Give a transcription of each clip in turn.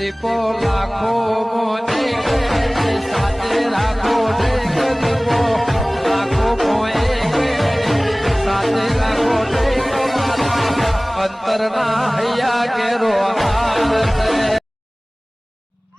દીપો લાખો મોને સાથે રાખો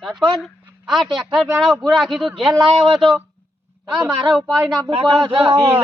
સરપંચ, આ ટ્રેક્ટર પેલા ઉભું રાખ્યું તું ઘેર લાયા હોય તો? આ મારે ઉપાડી નાખવું પડે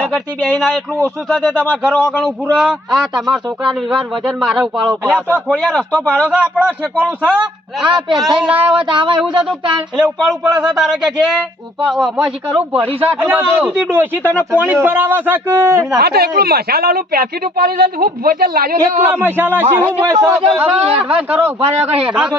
છે. થી બેહીને આ એટલું ઓછું છે તે તમારા ઘર આગળ ઉભું રહે. આ તમારા છોકરાનું વિવાન વજન મારે ઉપાડવું પડે તો ખોડિયા રસ્તો પાડો છે આપણો ઠેકાણું છે. છે. આ પેન્શન લાયા હોય તો આમાં એવું થતું તાર એટલે ઉપાડવું પડે છે તારે કે કે? ઉપર ઓમાં કરું ભરી છે આટલું બધું. સુધી તને પોણી ભરાવા છે કે? આ તો એકલું મસાલાનું પેકેટ ઉપાડી છે હું વજન લાગ્યો છે. એકલા મસાલા છે હું મસાલા? હેડવાન કરો ઊભા રહ્યો કે હેડવાન કરો.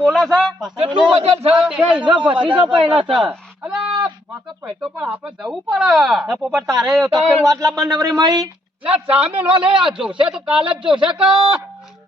બોલે છે કેટલું વજન છે? તે ઈનો ભત્રીજો પહેલો છે. અલ્યા પાછો પણ આપણે જવું પડે. પોપટ તારે તો પેલું વાત નવરી મળી? લે સામે લો લે આ જોશે તો કાલે જ જોશે કે.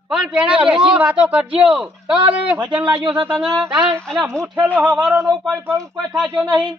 પણ પેલા પેલું- વાતો કરજો. તારે. વજન લાગ્યો છે તને? તાણ. હું ઠેલો હવારો નો ઉપાડી કોઈ થાક્યો નહીં.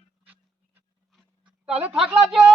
કાલે થાક લાગ્યો?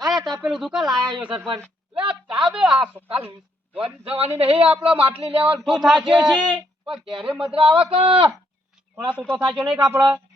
અરે તપેલું દુકાન લાયા છો સરપંચ લે આ જવાની નહીં આપડે માટલી લેવાનું તું થાક્યો છે. પણ ઘેરે મજરા આવે કે? થોડા તું તો થાક્યો નહીં કે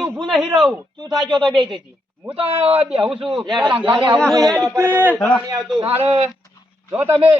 ઊભું નહીં રહું તું થાક્યો તો બે જતી. હું તો બેહું છું. જો તમે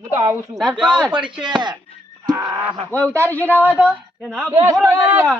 હું તો આવું છું. કોઈ ઉતારી છે ના હોય તો.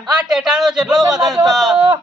આ જેટલો તો.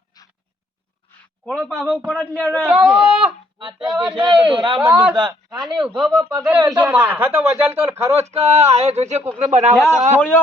કોળો પાછો ઉપર જ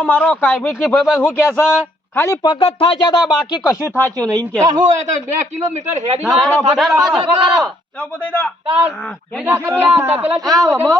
મારો કાયમી કે ભાઈ શું કે છે? ખાલી પગત થાચ્યા તા બાકી કશું થાચ્યું નહીં કે હું એ તો 2 કિલોમીટર હેડી ના, ના ના, ના, ના. કરો. કરી.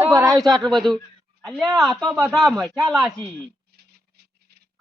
ભરાયું છે આટલું બધું અલ્યા આ તો બધા મસાલા છે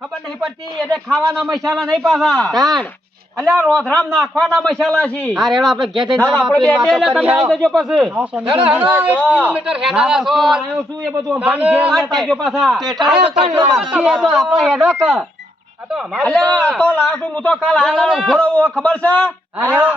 ખબર નહીં પડતી એટલે ખાવાના મસાલા નહીં પાછા તાણ અલ્યા રોધરામ નાખવાના મસાલા છે આ રેડો આપણે ઘેર જઈને આપણે બે બે વાતો તમે આવી જજો પછી હેડો, હેડો, એક કિલોમીટર હેડા છો. લાયો છું એ બધું અંબાણી ઘેર લેતા જો પાછા એ તો આપણે હેડો કે. આ તો અમારે અલ્યા આ તો લાવ છું હું તો કાલ આલા ઊભો રહું, ખબર છે? હા, હેડો.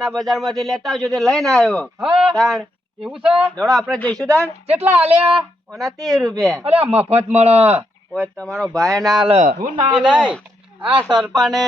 ના બજાર બજારમાંથી લેતા આવજો તે લઈને આવ્યો. તાણ. એવું છે? દોડો આપડે જઈશું તાણ? કેટલા આલ્યા? ઓના ત્રીસ રૂપિયા. અલ્યા મફત મળે. કોઈ તમારો ભાઈ ના આલે હું ના નહીં આ સરપાને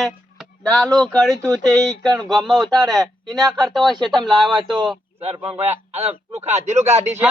ડાલો કરી તું તે ઈ કણ ગોમાં ઉતારે. એના કરતા હોય છે શેતમ લાવા તો. સરપંચ આ પેલું ખાધેલું ગાડી છે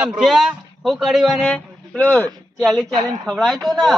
શું કર્યું અને પેલું ચાલી ચાલીને ખવડાય તો ને?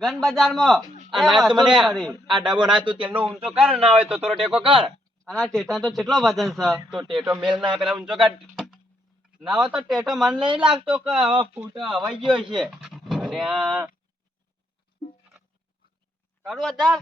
ગન બજારમાં. આ તો મને આ ડબો ના તું તેલનો ઊંચો કર ના હોય તો થોડો ટેકો કર. અને ટેટા તો કેટલો વજન છે? તો ટેટો મેલ ના પેલા ઊંચો કર. ના હોય તો ટેટો મને નહીં લાગતો કે હવે ફૂટ હવાઈ ગયો છે અને આ કરું અત્યાર?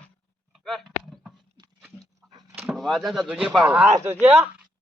વાજન તો જોજે પાવ હા જોજે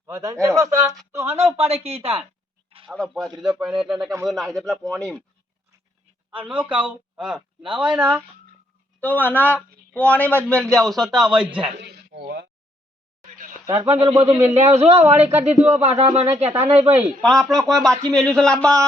વજન કેટલો છે તું હનો ઉપાડે કી તાર આ તો પત્રીજો પહેણે એટલે ને કે બધું દે પેલા પોણી અને હું કહું હા. ના તો આના પોણીમાં જ મેળ દેવું છો અવાજ જાય. સરપંચ પેલું બધું મિલ છું વાળી કરી દીધું પાછા મને કેતા નહીં ભાઈ. પણ આપણો કોઈ બાચી મેલ્યું છે લાંબા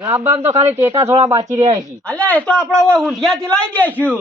લાંબામાં તો ખાલી ટેટા થોડા બાચી રહ્યા છે. અલે એ તો આપણો ઓય ઊંધિયાથી લાવી દેશું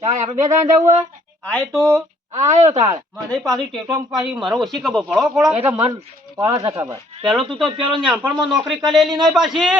ચાલ આપણે બે જણા જવું? આ તો આયો તાળ મને પાછી ટેટો પાછી મારો ઓછી ખબર પડો પડો એટલે મન પડે છે ખબર. પેલો તું તો પેલો નાનપણમાં નોકરી કરેલી નહીં પાછી.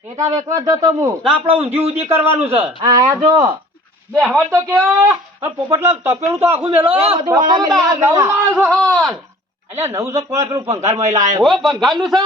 ટેટા વેકવા જતો હું આપણે ઊંધી ઊંધી કરવાનું છે. આયા જો. બે હાલ તો કયો. પોપટલાલ તપેલું તો આખું મેલો. નવું છે અલ્યા નવ સો ખોળા પેલું ભંગારમાં લાયો ઓ ભંગારનું છે?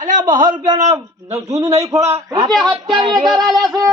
અલ્યા બહાર રૂપિયા ના જૂનું નહીં ખોળા. રૂપિયા સત્યાવીસ હજાર આલ્યા છે.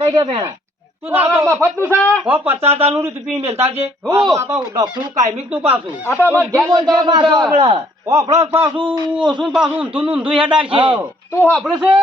કહી દે પેલા તું ના આ તો મફતનું છે? હો પચાસનું રૂપિયા મેલતા છે હું? આ તો ડફનું કાયમિકનું પાછું. આ તો અમારે ઘેર લઈ જવાનું પાછો ઓછું ને પાછું ઊંધું ને ઊંધું હેડાર છે. તું સાંભળે છે?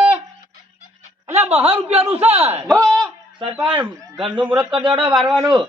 અલ્યા બહાર રૂપિયા નું છે. હો? સરપંચ ઘરનું મુહૂર્ત કરી દેવડો વારવાનું.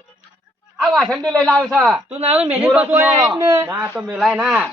આ વાસણ લઈને આવ્યો છે. તું ના મેલી પાછું આયા જ ને. ના તો મેલાય ના.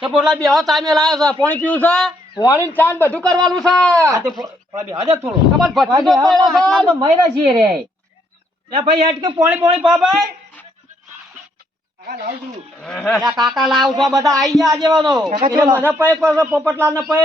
તે છે. પાણી પીવું છે? પાણી ચાન બધું કરવાનું છે. આ તે પો- પોટલા બેહો દે થોડું. તમારે ભાઈ, ભત્રીજો પડ્યો છે. આટલા તો મર્યા છીએ રે? લે ભાઈ હેડ કે પાણી પાણી પા કાકા લાવ છો બધા આઈ ગયા આજેવાનો કાકા એટલે ચલો. મને પે પોપટલાલ ને પે.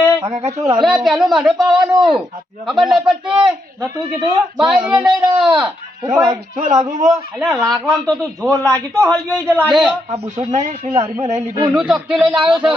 પેલું મને પાવાનું. ખબર નહીં પડતી? તું કીધું? બાયરીએ નહીં રે લાગુ બો અલ્યા લાગવાનું તો તું જોર લાગી તો હળગ્યો ઈ જે લાગ્યો. આ બુસોટ નહીં તે લારીમાં લીધો. ઊનું ચોકથી લઈને આવ્યો છે.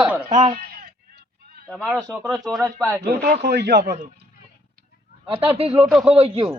તમારો છોકરો ચોર જ પાછો લૂંટો ખોઈ ગયો આપણો તો. અત્યારથી જ લોટો ખોવાઈ ગયો.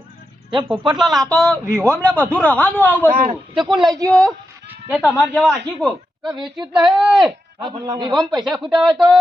તે પોપટલાલ આ તો વિહોમ ને બધું રવાનું આવું બધું. તે કોણ લઈ ગયો? એ તમાર જેવા આખી કો તો વેચ્યું જ નહીં. વિવમ પૈસા ખૂટા હોય તો.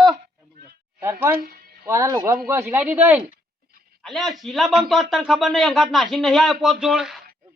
સરપંચ કોના લુગડા મુગડા સિલાઈ દીધો ઈને. અલ્યા શીલા બમ તો તને ખબર નહીં અંગાત નાસી નહીં આવે પોત જોડ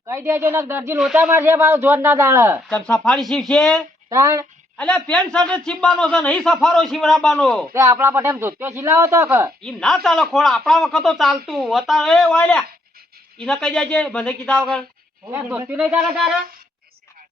કહી દેજો ને દરજી લોચા મારશે મારો જોર ના દાણ. તમ સફારી શિવ છે તાણ અલ્યા પેન્ટ શર્ટ ચીબવાનો છે નહીં સફારો શિવરાબાનો. તે આપણા પટેમ ધોત્યો સિલાવો તો કે? એમ ના ચાલે ખોળ આપણા વખત તો ચાલતું. હતા એ વાયલ્યા ઈને કહી છે મને કીધા વગર. એ ધોતી નહીં ચાલે તારે?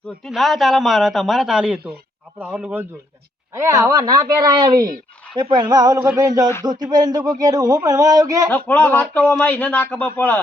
ધોતી ના ચાલે મારા તમારા ચાલી તો. આપણે આવો લોકો જ અરે આવા ના પહેરાય આવી. એ પહેરવા આવો લોકો પહેરીને જાઓ. ધોતી પહેરીને તો કોઈ કેરું હું પહેરવા આવ્યો કે? ખોળા વાત કરવામાં એને ના ખબર પડે.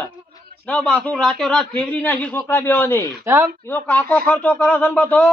ના બાસુ રાતે રાત ફેરવી નાખી છોકરા બેઓને. કેમ? એનો કાકો ખર્ચો કરો છે ને બધો?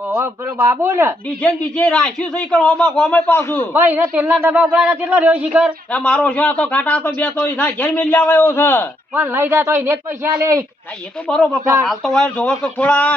ઓહો પેલો બાબુ ને? ડીજે ડીજે બીજે રાખ્યું છે હોમાં ગોમે પાછું? ભાઈ એને તેલના ડબ્બા ઉપડાયા કેટલો રહ્યો શિખર? મારો છે આ તો ઘાટા તો બે તો ઘેર મેલ આવ્યો છે. પણ લઈ જાય તો એને જ પૈસા લે ના, એ તો બરોબર પણ હાલ તો વાયર જોવો કે ખોડા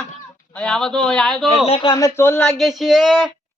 અહીં આવો તો અહીં તો. એટલે કે અમે ચોલ લાગીએ છીએ.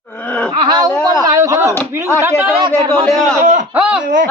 આહા ઉપર લાવ્યો છે. બીડી આ બેટો લ્યો.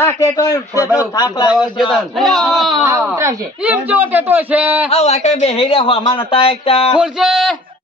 આ ટેટો ટેટો થાક લાગ્યો છે તને. આ ઉતરાશે. એમ જો ટેટો છે. આ વાંકે બેહી રહ્યા હોમાં નતા એકતા. બોલશે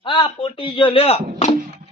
આ પોટી જો લ્યો.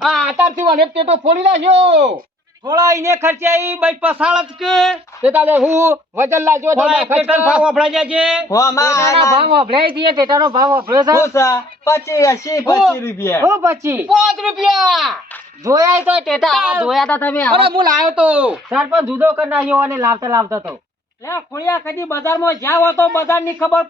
આ અત્યારથી મને ટેટો ફોડી નાખ્યો. થોડા ઇને ખર્ચા ઈ બાઈ પસાળ જ કે. તે તારે હું વજન લાગ્યો તો થોડા એક ભાવ છે હોમાં ટેટાના આ- ભાવ વપરાય દીએ ટેટાનો ભાવ વપરાયો છે. શું છે? પચીસ એંસી રૂપિયા. હો પછી પાંચ રૂપિયા. જોયા તો ટેટા જોયા તા તમે અરે. હું લાવ્યો તો. સરપંચ જુદો કરી નાખ્યો અને લાવતા લાવતા તો. લે ખોડિયા કદી બજારમાં જ્યાં હોય બજારની ખબર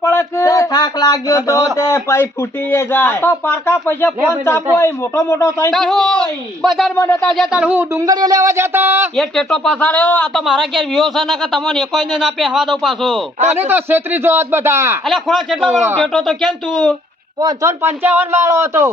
પડે કે? થાક લાગ્યો તો તે પઈ ફૂટી જાય. તો પારકા પૈસા ફોન ચાપો મોટો મોટો સાઈઝ તાર બજારમાં નતા જતા હું ડુંગળીઓ લેવા જતા. એ ટેટો પસાડ્યો આ તો મારા ઘેર વિયો છે કે તમને એકોય ને ના પહેવા દઉં પાછો. તને તો છેતરી જો બધા. અલ્યા ખોળા કેટલો વાળો ટેટો તો કેમ તું? પાંચસો પંચાવન વાળો હતો?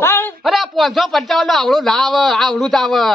અરે પાંચસો પંચાવન આવડું લાવ આવડું જ આવે.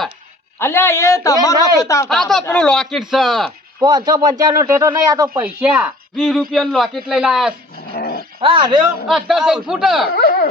અલ્યા એ તમારો આ તો પેલું લોકેટ છે. પાંચસો પંચાવન ટેટો નહીં આ તો પૈસા. વીસ રૂપિયાનું લોકેટ લઈ લાયા હા રહ્યો. અત્યારે ફૂટ.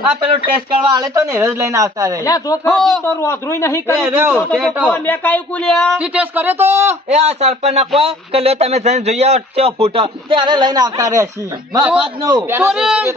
આ પેલો ટેસ્ટ કરવા આલે તો ને રજ લઈને આવતા રહે. અલ્યા જોખા તો રોધરુંય નહીં કર્યું. એ ટેટો તો ટેટો. ખોળા મેં કાંઈ કુલ્યા. તી ટેસ્ટ કરે તો. એ આ સરપંચ ના કહો કે લ્યો તમે જઈને જોઈ આવો ચો ફૂટો. ત્યારે લઈને આવતા રહે છી. મફતનું ચોરી!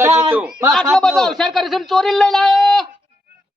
આટલો બધો અવસર કરીશું ચોરી લઈ લાયો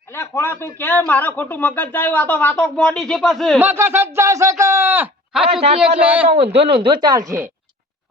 અલ્યા ખોળા તું કે મારે ખોટું મગજ જાય આ તો વાતો મોડી છે પછી. મગજ જ જાય છે કે. હાચું કી? એટલે તો ઊંધું ને ચાલશે.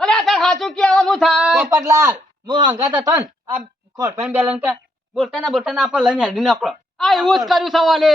અરે તાર હાચું કી આવો હું થાય? પોપટલાલ હું હંગાત હતો ને આ ખોરપાઈ બેલન કે બોલતા ના બોલતા ના આપણે લઈને હેડી નીકળો. આ એવું જ કર્યું સવાલે.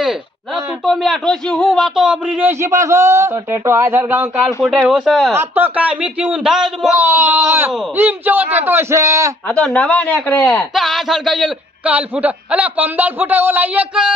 તું તો મેઠો છી હું વાતો અબરી રહ્યો છી પાછો. તો ટેટો આ સરગામ કાલ ફૂટે હો છે આ તો કાયમી થી ઊંધા જ છે. ઈમ ચો ટેટો છે? આ તો નવા નેકરે તે આ સળગાયેલ કાલ ફૂટ અલે પમદાલ ફૂટ ઓ લાવીએ કે?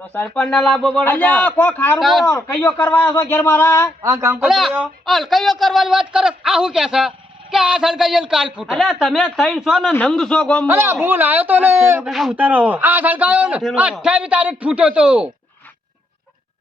તો સરપંચ ના લાભો પડે કો? ખારું બોલ કરવા છો ઘેર મારા? આ અલે કર્યો હલકઈઓ કરવાની વાત કરે આ હું કે છે? કે આ કાલ ફૂટ. અલ્યા તમે ત્રણ છો ને નંગ છો ગોમ અરે હું લાયો તો ને. ઉતારો આ સળગાયો ને અઠ્યાવીસ તારીખ ફૂટ્યો તો.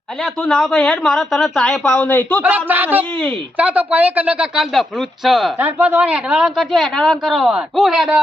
અલ્યા તું નાવ તો હેડ મારા તને ચાય પાવ નહીં. તું ચાલુ નહીં. ચા તો પાયે કલાક કાલ દફડું જ છે. સરપંચ વાળા કરજો હેડવાળા કરો. હું હેડ?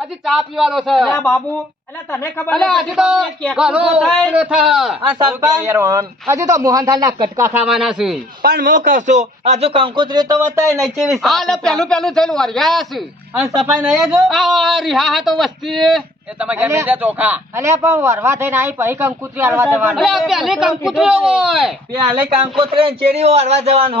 હજી ચા પીવાનો છે. અલ્યા બાબુ અલ્યા તને ખબર હજી તો ઘણો થાય? આ સરપંચ હજી તો મોહનથાલ ના કટકા ખાવાના છે. પણ મો કહું છું હજુ કંકોત્રી તો વતાય નહીં ચેવી હા એટલે પેલું પેલું થયેલું વરિયા છે. અને સફાઈ નહીં જો? આ રિહા હા તો વસ્તી એ. તમે ચોખા અલ્યા પણ વરવા થઈને આવી પછી કંકુતરી હાલવા જવાનું. અલે પેલી કંકુતરો હોય. પેલે કંકોત્રી ને ચેડી વરવા જવાનું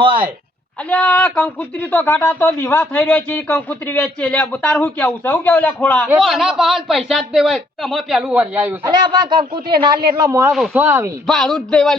હોય. અલ્યા કંકુત્રી તો ઘાટા તો વિવાહ થઈ રહ્યો છે કંકુત્રી વેચે લે. તાર શું કેવું છે? શું કેવું લે ખોળા? એ આના પૈસા જ દેવાય. તમે પેલું વરિયાયું છે. અલ્યા પણ કંકુત્રી ના લે એટલો મોડો ઓછો આવી? ભાડું જ દેવાય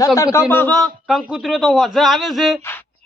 કંકુત્રી તો વજે આવે છે.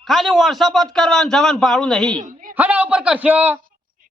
ખાલી વોટ્સઅપ જ કરવાનું જવાનું ભાડું નહીં. હડા ઉપર કરશો.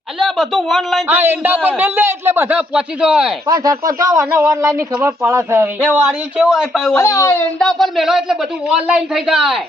અલ્યા બધું ઓનલાઈન આ એંડા પર મેલ દે એટલે બધા પહોંચી જાય. પણ સરપંચ તો મને ઓનલાઈનની ખબર પડે છે એ વાડી કેવું આઈ પાયું એંડા પર મેલો એટલે બધું ઓનલાઈન થઈ જાય.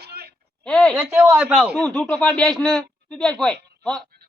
એ કેવું તું તું ટોપા બેસ ને. તું બેસ ભાઈ.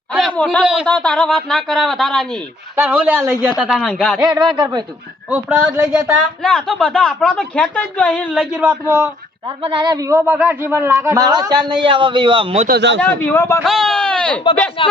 અરે અરે મોટા મોટા તારા વાત ના કરાવે વધારાની તાર હું લઈ જતા તા હંગાત હેડવા કર ભાઈ તું. ઉપરા લઈ જતા. એટલે આ તો બધા આપણા તો ખેંચ જ જો અહીં લગીર વાતમાં. સરપંચ આને વિવો બગાડ છે મને લાગે મારા ચાલ નહીં આવે વિવાહ હું તો જાઉં છું. વિવો બગાડ હે, બગાડ બેસ ને.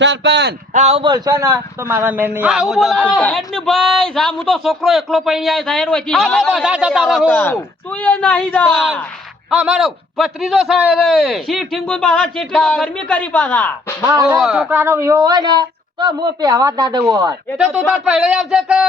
સરપંચ. આવું બોલશો ને તો મારા મેન નહીં આવું. બોલાવે. હેડ ને ભાઈ. જા હું તો છોકરો એકલો પૈણી આય સાહેબ વચ્ચે બધા જતા રહો. તું એ નહીં જા. અમારો પત્રીજો સાહેબ શિફ્ટિંગ કોઈ પાછા ચેટલી ગરમી કરી પાછા. મારા છોકરાનો વિયો હોય ને તો મો પહેવા ના દઉં હોત. એટલે તું તાર પહેલે આવશે કે.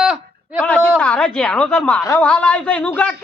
તારે જેનો તાર મારો હાલ આવ્યો છે એનું કાક?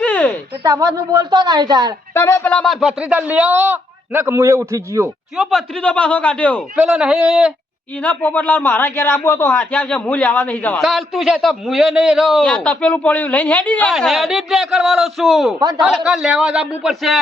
તો તમે હું બોલતો નહીં તાર. તમે પેલા માર ભત્રીજા લઈ આવો ને કે ઉઠી ગયો. કયો ભત્રીજો પાછો કાઢ્યો? પેલો નહીં. ઈના પોપટલાલ મારા ઘેર આબુ તો હાથે આવશે હું લેવા નહીં જવા ચાલતું છે તો મુએ નહીં રહો. તપેલું પડ્યું લઈને હેડી જા હેડી જ કરવાનો છું. પણ કાલ લેવા જવું પડશે.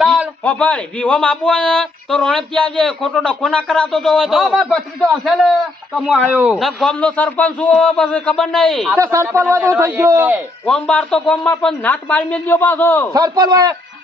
તાલ પોપડ વિવો માં ને તો રોણેપ ત્યાં જે ખોટો ડખો ના કરાતો તો હોય તો. માર ભત્રીજો આવશે ને તો હું આવ્યો. ને ગામનો સરપંચ છું બસ ખબર નહીં. તો સરપંચ વાળો થઈ ગયો. ગોમ બાર તો ગોમમાં પણ નાત મારી મેલ્યો પાછો. સરપંચ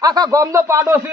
આખા ગોમ નો પાડો છે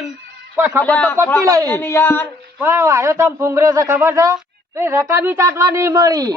કોઈ ખબર તો પડતી નહીં. યાર. પણ વાયો તમે ફૂંગર્યો છે ખબર છે? પેલી રકાબી ચાટવા નહીં મળી.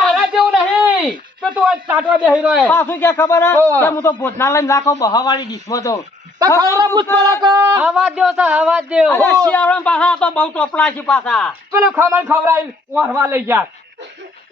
તારા જેવું નહીં. તો તું આજ ચાટવા બેહી રહ્યો પાછું ક્યાં ખબર હે? કે હું તો ભોજનાલય નાખો બહાવાળી ડીશમાં તો હવા દ્યો છે હવા દ્યો. અરે શિયાળામાં પાછા તો બહુ ટોપલા છે પાછા. પેલું ખમણ ખવડાવી ઓરવા લઈ ગયા.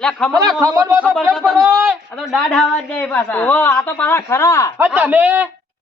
લે ખમણ ખમણ તો પેટ પર હોય આ તો દાઢ હવા દે પાછા. ઓ આ તો પાછા ખરા. તમે?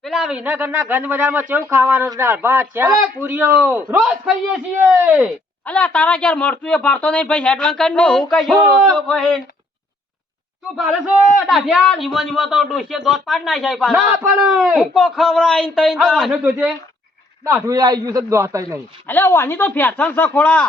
પેલા વિનગરના ગંજ બજારમાં કેવું ખાવાનું દાળ ભાત પૂરીઓ. રોજ ખાઈએ છીએ. અલ્યા તારા ક્યારે મળતું એ ભરતો નહીં ભાઈ હેડવાન કરી હું કઈ ભાઈ તું ભારે છે દાઢિયા ઈમો ઈમો તો ડોસીએ દોત પાડ નાખ્યા પાછા. ના પડે. હુક્કો ખવરાઈન તઈન તો આને જોજે દાઢું આવી ગયું છે દોતાય નહીં. અલે વાની તો ફેશન છે ખોળા.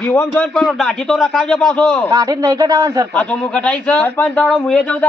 જીવમ જોઈન પણ દાઢી તો રખાવજે પાછો. દાઢી જ નહીં કઢાવવાનું આ પાછો તો હું કટાઈ છે સરપંચ દાડો મુએ જવું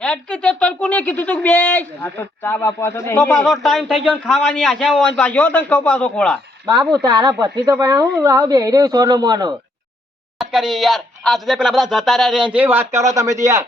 તાર તે તરકુ ને કીધું તું કે આ તો ચા બાપો તો તો પાછો ટાઈમ થઈ ગયો ને ખાવાની આશા હોય પાછો. તને કહું પાછો ખોળા. બાબુ તારા પતિ તો પણ હું આવ બેહી રહ્યું સોનો મોનો. વાત કરી યાર. આ સુધી પેલા બધા જતા રહ્યા છે વાત કરો તમે તો યાર.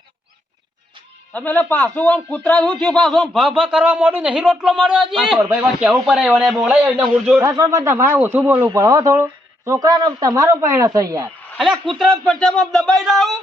તમે એટલે પાછું આમ કૂતરા શું થયું? પાછું આમ ભ ભ કરવા માંડ્યું? નહીં રોટલો મળ્યો હજી? ભાઈ કેવું પડે? એને બોલાય એને ઉર્જો પણ તમારે ઓછું બોલવું પડે હો થોડું. છોકરાનો તમારો પરિણ છે યાર. એટલે કૂતરા પટ્ટામાં દબાઈ જાઉં?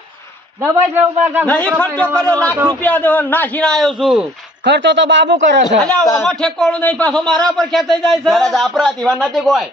દબાઈ જવું પડે નહીં ખર્ચો કર્યો લાખ રૂપિયા તો નાસીને આવ્યો છું. ખર્ચો તો બાબુ કરે છે. અલ્યા નહીં પાછો મારા પર ખેંચાઈ જાય છે? જ આપરા દીવાન નથી કોઈ.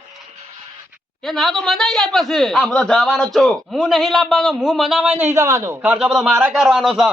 એ ના તો મનાઈ જાય પછી. આ હું તો જવાનો છું. હું નહીં લાવવાનો હું મનાવાય નહીં જવાનો. ખર્ચો બધો મારા કરવાનો છે.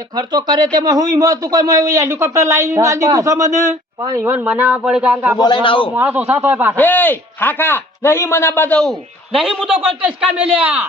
એ ખર્ચો કરે તેમાં હું ઈમો તું કોઈ માં હેલિકોપ્ટર લાવી ના દીધું છે મને? પણ ઈવન મનાવા પડે કારણ કે હું બોલાઈને માણસ ઓછા થાય પાછા. એ હાકા નહીં મનાવા દઉં. નહીં હું તો કોઈ ટચકા મેલ્યા.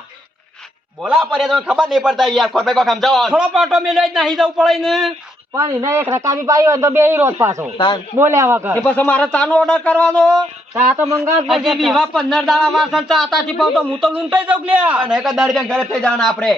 બોલા પડે તો ખબર નહીં પડતા યાર ખોટ કોઈ સમજાવો થોડો પાટો મેલ્યો જ નહીં જવું પડે ને. પણ એને એક રકાબી પાઈ હોય તો બે રોજ પાછો. બોલ્યા એ વગર પછી મારે ચાનો ઓર્ડર કરવાનો? ચા તો મંગાવ પછી વિવાહ પંદર દાડા વાસણ ચા આતાથી પાવ તો હું તો લૂંટાઈ જાઉં લ્યા. અને એક દાડી ઘરે થઈ જવાના આપણે.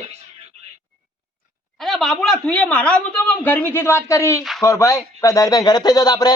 અરે બાબુડા તું એ મારા હું તો ગરમી થી વાત કરી. ખોરભાઈ કઈ દાડી ઘરે થઈ જાવ આપણે.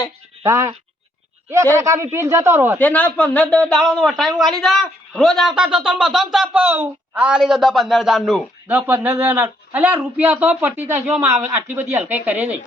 એક રકાબી પીને જતો રહો તે ના પંદર દાડાનો ટાઈમ જા. રોજ આવતા જતો ને બધાને તાપવ આ લીધો દસ પંદર હજારનું દસ પંદર જણા અલ્યા રૂપિયા તો પટી તા આવે- આટલી બધી હલકાઈ કરે નહીં.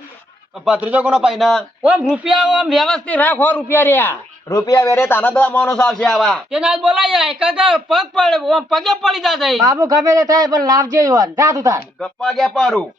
પત્રીજો કોનો પૈના ઓમ રૂપિયા ઓમ વ્યવસ્થિત રાખો રૂપિયા રહ્યા. રૂપિયા વેરે તાના બધા માણસો આવશે આવા. તેના બોલાય કાકા પગ પડે ઓમ પગે પડી જાય બાબુ ગમે તે થાય પણ લાભ જેવું જા તું તાર. ગપ્પા ગયા પારું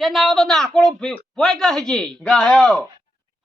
તે ના તો નાકોડો ભોય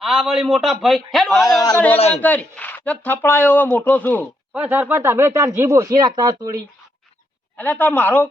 આ વળી મોટા ભાઈ હેડ કર, હેડ બોલાય. થપડાયો એવો મોટો છું. પણ સરપંચ તમે તાર જીભ ઓછી રાખતા થોડી. એટલે તાર મારો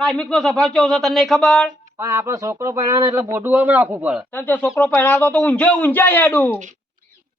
કાયમિક નો સ્વભાવ કેવો છે તને ખબર? પણ આપણો છોકરો પહેણાને એટલે મોઢું આમ રાખવું પડે. તમે તે છોકરો પહેરાતો તો ઊંઝે ઊંઝા હેડું.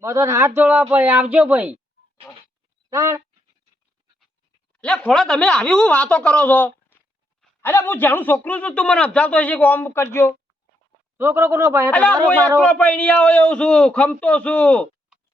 બધાને હાથ જોડવા પડે. આવજો ભાઈ. એટલે ખોળા તમે આવી હું વાતો કરો છો? અરે હું જાણું છોકરું છું તું મને સમજાવતો હશે કે આમ કરજો. છોકરો કોનો ભાઈ? અરે હું એકલો પૈણિયા હોય એવું છું ખમતો છું.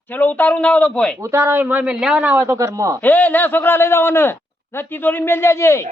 છેલો ઉતારું ના આવતો ભાઈ ઉતારો એ મને લેવાના હોય તો ઘરમાં. એ લે છોકરા લઈ જાવ ને. નથી તોડી મેલ જાજે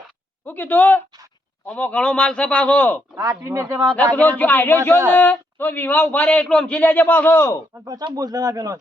શું કીધું? અમો ઘણો માલ છે પાછો. મેં ને ને તો વિવાહ ઊભા રહે એટલો સમજી લેજે પાછો. પછી બોલતા ના પેલો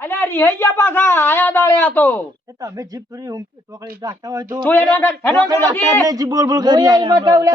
અલ્યા રિહાઈ ગયા પાછા. આયા દાડે આ તો. એ તમે જીભ થોડી ઊંઘ- રાખતા હોય તો તું એના જીભ બોલ બોલ કરી.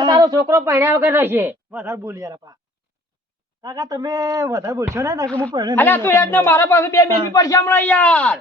તારો છોકરો પહેણ્યા વગર રહેશે. વધારે બોલ યાર આપા. કાકા તમે વધારે બોલશો ને નકર હું પહેણે અલ્યા તું હેડ મારા પાસે બે મેલવી પડશે હમણાં યાર.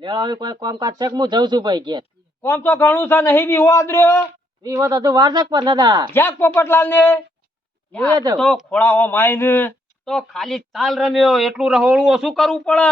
લેવા હવે કોઈ કામ કાજ છે કે હું જઉં છું ભાઈ કે કોમ તો ઘણું છે નહીં વિવો આદર્યો વિવો તો તું વાર છે કે પંદર દાડા? પોપટલાલ ને? હું. તો ખોળાઓ માઈને તો ખાલી ચાલ રમ્યો એટલું રહોળું શું કરવું પડે.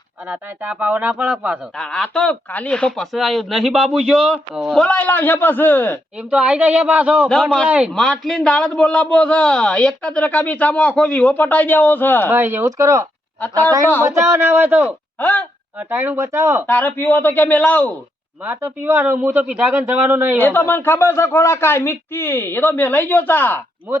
અને ચા પાવો ના પડે પાછો. આ તો ખાલી એ તો પછી આવ્યો નહીં બાબુ જો. બોલાઈ લાવશે પછી. એમ તો આઈ જાય પાછો ના, ફટ મા- લઈને. માટલી દાળ જ બોલાવો છે. એક જ રકાબી ચામો આખો વિવો પટાઈ દેવો છે. ભાઈ એવું જ કરો. અત્યારે બચાવો ના હોય તો. હા? અટાણું બચાવો. તારે પીવો તો કે મેલાવ? માં તો પીવાનો હું તો પીધાગન જવાનો નહીં એ તો મને ખબર છે ખોળા કાયમિકથી એ તો મેલાઈ ગયો ચા. હું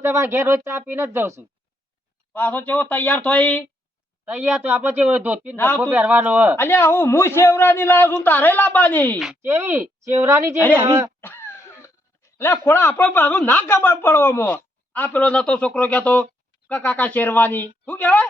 તમારા ઘેર રોજ ચા પીને જ જાઉં છું. પાછો કેવો તૈયાર થઈ? તૈયાર તો આપણે જે ધોતી ના, પહેરવાનો અલ્યા હું હું શેવરાની લાવ છું તારે લાવવાની. કેવી? શેવરાની જેવી એટલે ખોળા આપણો પાછું ના ખબર પડવામાં આ પેલો નતો છોકરો કહેતો કાકા શેરવાની. શું કહેવાય?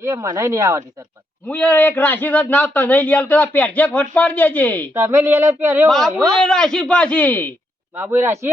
એ મને નહીં આવડતી સરપંચ. હું એક રાશિ જ ના તને લઈ આલ તો પેટજે ફટફાડ દેજે. તમે લીએલે પહેર્યો બાબુ એ રાશિ પાછી. બાબુ રાશિ.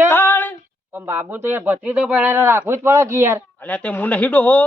પણ બાબુ તો યાર ભત્રી તો ભણાયેલો રાખવું જ પડે કે યાર. અલ્યા તે હું નહીં ડોહો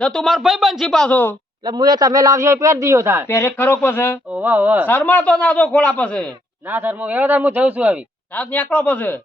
તો તું મારો ભાઈ બનશી પાછો. એટલે મુએ તમે લાવજો પેર પહેર દીયો તાર પેરે ખરો પછી. ઓવા ઓવા. શર્મા તો ના જો ખોળા પછી. ના સર હું એવા હું જઉં છું હવે તાર નીકળો પછી.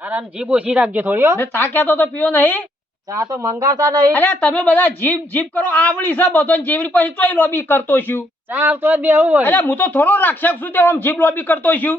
આરામ જીભ ઓછી રાખજો થોડી હો. ને તાક્યા તો તો પીઓ નહીં. ચા તો મંગાવતા નહીં. અરે તમે બધા જીભ જીભ કરો આવડી છે બધો જીવડી પછી તોય લોબી કરતો છું. ચા આવતો બેહવું હોય. અરે હું તો થોડો રાક્ષક છું તે આમ જીભ લોબી કરતો છું.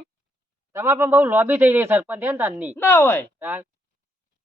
તમારે પણ બહુ લોબી થઈ ગઈ સરપંચ ને તારની ના. હોય.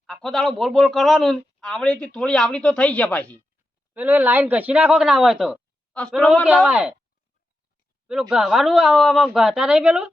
આખો દાડો બોલ બોલ કરવાનું આવડી થી થોડી આવડી તો થઈ જાય પાછી. પેલું લાઈન ઘસી નાખો કે ના હોય તો? પેલું શું કહેવાય? પેલું ગવાનું આમાં ગહતા નહીં પેલું?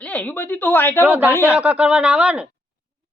એટલે એવી બધી તો આઈટમો દાંતેલો ના આવે ને?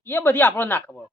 એ બધી આપણો ના ખબર.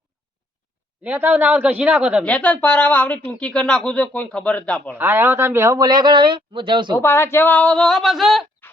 લેતા ના આવે ઘસી નાખો તમે. લેતા પાર આવે આવડી ટૂંકી કરી નાખું છું કોઈ ખબર જ ના પડે. હા એવો તમે બેહો બોલ્યા કર હવે. હું જઉં છું. પાછા કેવા આવો છો બસ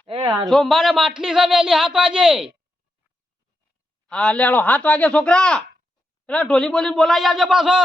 એ સોમવારે માટલી છે વહેલી સાત વાગે. હા લેણો સાત વાગે છોકરા. એટલે ઢોલી બોલી બોલાઈ આવજો પાછો.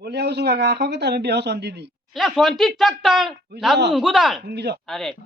બોલી આવું છું કાકા? આખો કે તમે બેહો શાંતિથી. એટલે શાંતિ જ ચક તણ. ના ઊંઘું તાણ. ઊંઘી જાઓ. અરે.